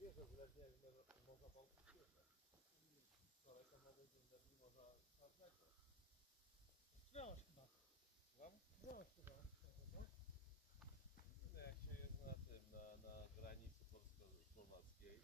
jutro wyleznie jak można Bałtyk świetne. Wczoraj to mogę z morza czarnego. Wziąłeś chyba. Wam? Wziąłeś chyba. no? Jak się jest na tym, na, na granicy polsko-słowackiej,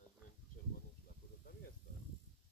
na tym czerwonym szlaku, to tam jest ta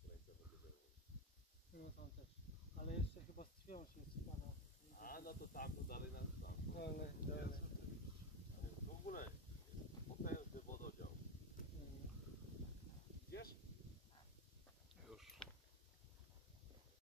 granica wybudowana. No tam też. Ale jeszcze chyba z Ćwiąś jest pana. A, no to tam, to dalej na tam.